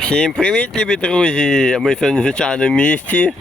Всім привіт, любі друзі! Ми сьогодні в звичайному місті.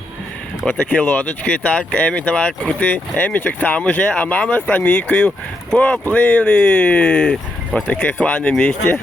Отакі лодочки, так. Емік давай крути. Емічок там уже, а мама з Тамікою поплили. Ось таке хване місце.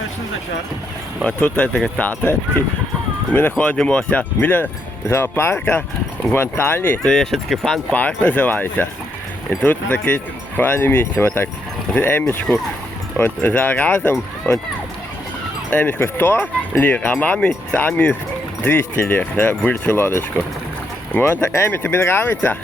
Ось тут тата. Ми знаходимося біля зоопарка в Анталії. Це є ще такий фан-парк називається. І тут таке хване місце. Отак. От Емічку. От заразом. От Емічку 100 лір, а мамі самі 200 лір за більшу лодочку. Вот так. Емі, тобі нравиться?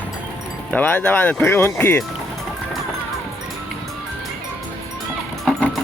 Давай, давай, на перегонки.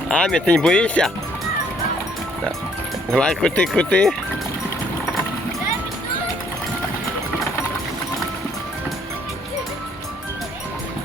Амі, ти не боїшся? Да. Давай, крути, крути.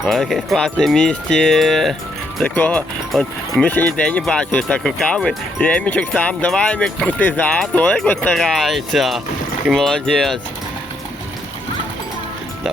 Ой, яке класне місце. Такого, от, ми ще ніде не бачили так руками. І Емічок сам, давай ми крути зад, ой, старається. Такий молодець.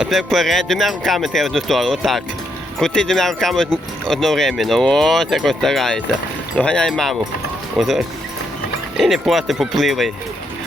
Оце вперед, двома руками треба одну сторону, отак. Крути двома руками одновременно. Ось як ось старається. Доганяй маму. Ось. І не просто попливай.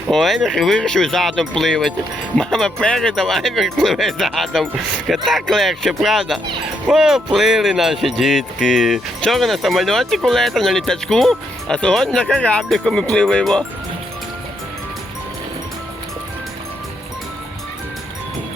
Емір вирішив задом пливати. Мама передом, а Емір пливе задом. Так легше, правда? Поплили наші дітки. Вчора на самольоті летав, на літачку, а сьогодні на кораблику ми пливаємо.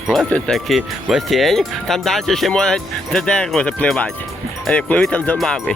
Ось тут такий басейн. Там далі ще можна за дерево запливати. А не пливи там до мами.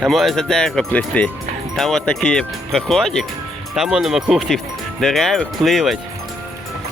Там можна за дерево плисти. Там от такий проходик, там можна вокруг цих дерев пливати.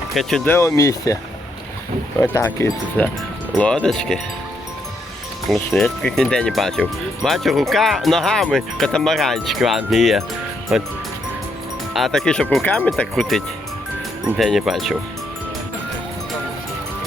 Таке чудове місце. Отак і тут лодочки. Ну, я таких ніде не бачив. Бачу рука ногами катамаранчик в Англії є. От. А такі, щоб руками так крутить, ніде не бачив.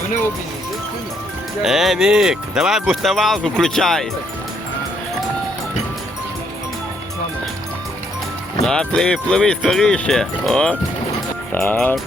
Вони. Е, Мік, давай буставалку включай. На, пливи, пливи скоріше. О. Так.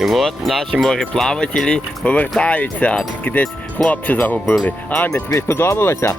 І от наші мореплавателі повертаються. Тільки десь хлопці загубили. Амі, тобі сподобалося?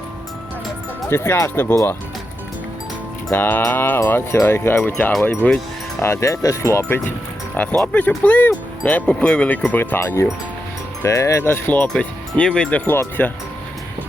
Чи страшно було? Так, от все, їх треба витягувати. А де наш хлопець? А хлопець уплив. Не поплив в Велику Британію. Це наш хлопець. Не видно хлопця.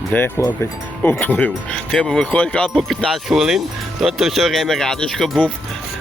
Де хлопець? Уплив. Треба виходити по 15 хвилин, то, то все время радочка був.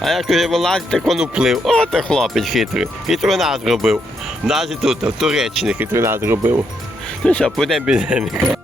А як вже вилазить, так він уплив. О, то хлопець хитрий. Хитро нас робив. Навіть тут, в Туреччині хитро нас робив. Ну що, підемо без Еміка.